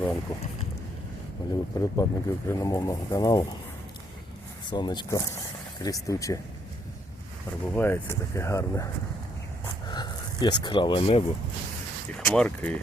Ранку. Любі передплатники україномовного каналу. Сонечко крістуче пробивається, таке гарне яскраве небо. І хмарки,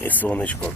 і, і сонечко.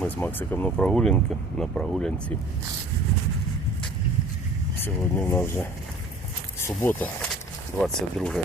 Ми з Максиком на прогулянки, на прогулянці. Сьогодні в нас вже субота, 22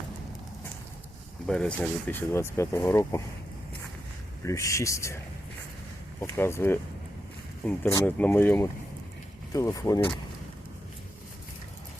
березня 2025 року. Плюс 6 показує інтернет на моєму телефоні.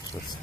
Щось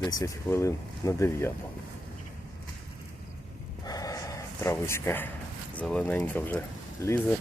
10 хвилин на 9. Травичка зелененька вже лізе.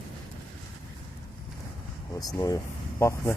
Весною пахне.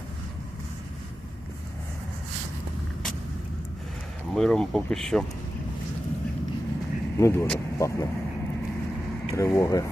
Миром поки що не дуже пахне. Тривоги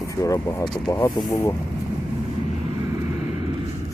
вчора багато-багато було.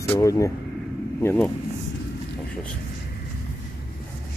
Сьогодні. Ні, ну.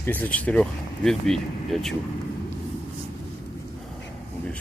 Після чотирьох відбій я чув. Більш,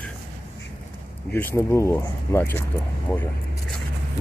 більш не було, начебто, може,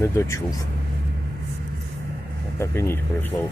не дочув. А так і ніч пройшла у.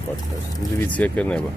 Ну, Дивіться, яке небо.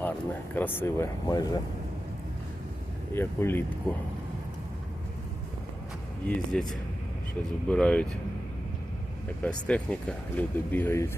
Гарне, красиве, майже як улітку. Їздять, щось вбирають якась техніка, люди бігають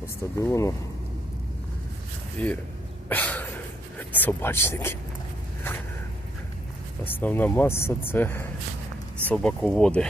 по стадіону і собачники. Основна маса це собаководи.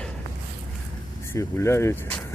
Всі гуляють.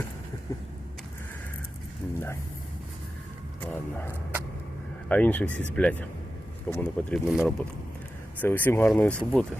Ладно. А інші всі сплять, кому не потрібно на роботу. Все, усім гарної суботи.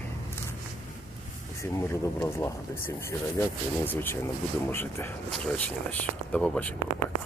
Усім миру, добро, злагоди, всім щиро дякую. Ну, звичайно, будемо жити, незважаючи ні на що. До побачення, бабай.